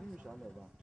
绿小美吧。